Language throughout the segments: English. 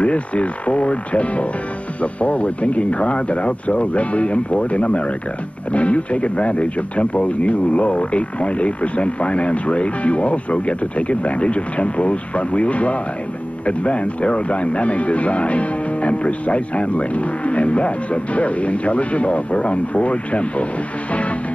This is Ford Tempo, the forward-thinking car that outsells every import in America. And when you take advantage of Tempo's new low 8.8% finance rate, you also get to take advantage of Tempo's front-wheel drive, advanced aerodynamic design, and precise handling. And that's a very intelligent offer on Ford Tempo,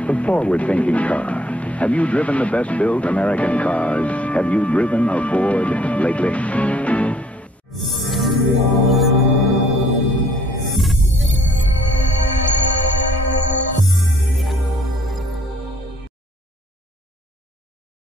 the forward-thinking car. Have you driven the best-built American cars? Have you driven a Ford lately?